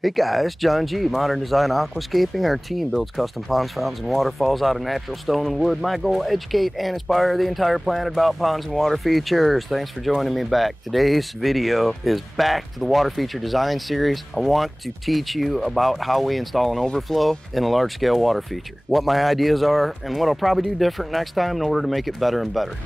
Hey guys, John G, Modern Design Aquascaping. Our team builds custom ponds, fountains, and waterfalls out of natural stone and wood. My goal, educate and inspire the entire planet about ponds and water features. Thanks for joining me back. Today's video is back to the water feature design series. I want to teach you about how we install an overflow in a large scale water feature, what my ideas are, and what I'll probably do different next time in order to make it better and better.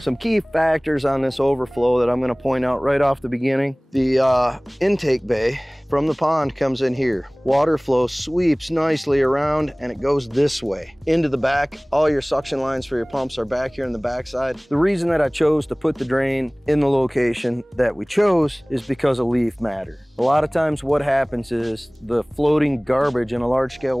Some key factors on this overflow that I'm gonna point out right off the beginning. The uh, intake bay from the pond comes in here. Water flow sweeps nicely around and it goes this way into the back. All your suction lines for your pumps are back here in the backside. The reason that I chose to put the drain in the location that we chose is because of leaf matter. A lot of times what happens is the floating garbage in a large scale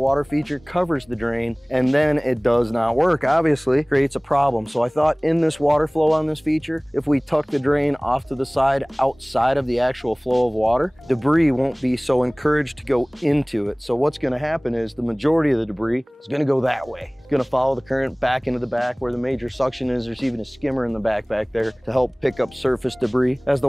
water feature covers the drain and then it does not work. Obviously creates a problem. So I thought in this water flow on this feature, if we tuck the drain off to the side outside of the actual flow of water, debris won't be so encouraged to go into it. So what's gonna happen is the majority of the debris is gonna go that way It's gonna follow the current back into the back where the major suction is. There's even a skimmer in the back back there to help pick up surface debris. As the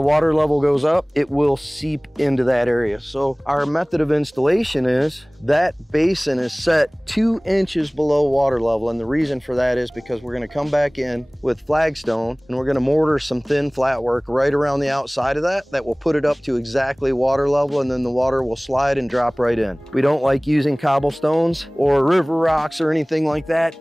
water level goes up, it will seep into that area. So our method of installation is that basin is set two inches below water level. And the reason for that is because we're gonna come back in with flagstone and we're gonna mortar some thin flat work right around the outside of that that will put it up to exactly water level and then the water will slide and drop right in. We don't like using cobblestones or river rocks or anything like that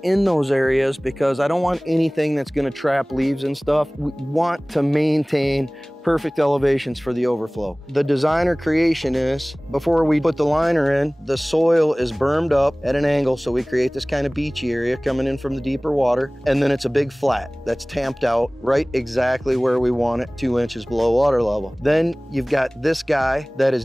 in those areas because I don't want anything that's gonna trap leaves and stuff. We want to maintain perfect elevations for the overflow. The designer creation is, before we put the liner in, the soil is bermed up at an angle so we create this kind of beachy area coming in from the deeper water and then it's a big flat that's tamped out right exactly where we want it, two inches below water level. Then you've got this guy that is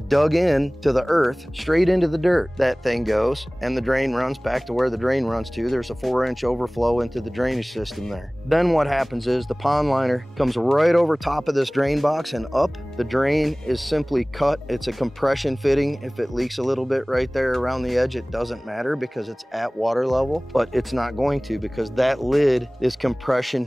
dug in to the earth, straight into the dirt. That thing goes and the drain runs back to where the drain runs to. There's a four inch overflow into the drainage system there. Then what happens is the pond liner comes right over top of this drain box and up. The drain is simply cut. It's a compression fitting. If it leaks a little bit right there around the edge, it doesn't matter because it's at water level, but it's not going to because that lid is compression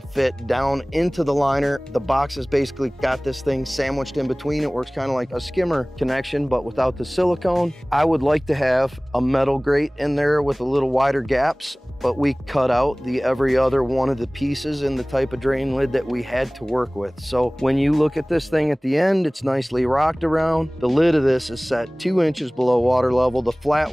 fit down into the liner. The box has basically got this thing sandwiched in between. It works kind of like a skimmer connection, but without the silicone. I would like to have a metal grate in there with a little wider gaps but we cut out the every other one of the pieces in the type of drain lid that we had to work with. So when you look at this thing at the end, it's nicely rocked around. The lid of this is set two inches below water level. The flat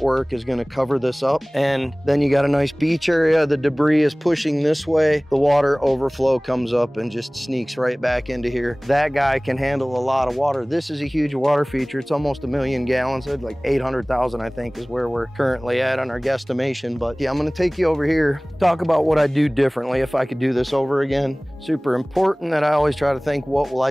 work is gonna cover this up. And then you got a nice beach area. The debris is pushing this way. The water overflow comes up and just sneaks right back into here. That guy can handle a lot of water. This is a huge water feature. It's almost a million gallons, like 800,000, I think is where we're currently at on our guesstimation. But yeah, I'm gonna take you over over here, talk about what I do differently if I could do this over again. Super important that I always try to think, what will I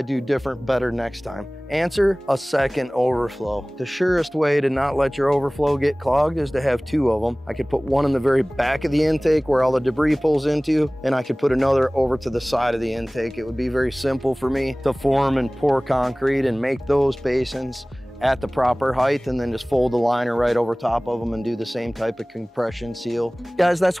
do different, better next time? Answer, a second overflow. The surest way to not let your overflow get clogged is to have two of them. I could put one in the very back of the intake where all the debris pulls into, and I could put another over to the side of the intake. It would be very simple for me to form and pour concrete and make those basins at the proper height and then just fold the liner right over top of them and do the same type of compression seal. Guys, that's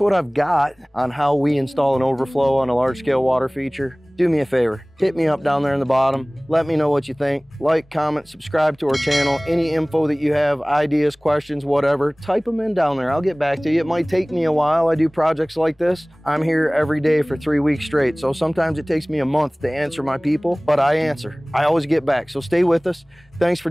what I've got on how we install an overflow on a large scale water feature do me a favor, hit me up down there in the bottom. Let me know what you think. Like, comment, subscribe to our channel. Any info that you have, ideas, questions, whatever, type them in down there. I'll get back to you. It might take me a while. I do projects like this. I'm here every day for three weeks straight. So sometimes it takes me a month to answer my people, but I answer. I always get back. So stay with us. Thanks for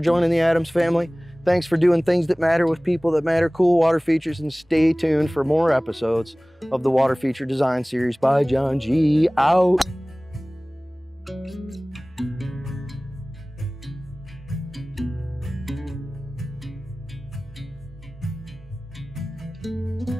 joining the Adams family. Thanks for doing things that matter with people that matter, cool water features, and stay tuned for more episodes of the Water Feature Design Series by John G. Out. Música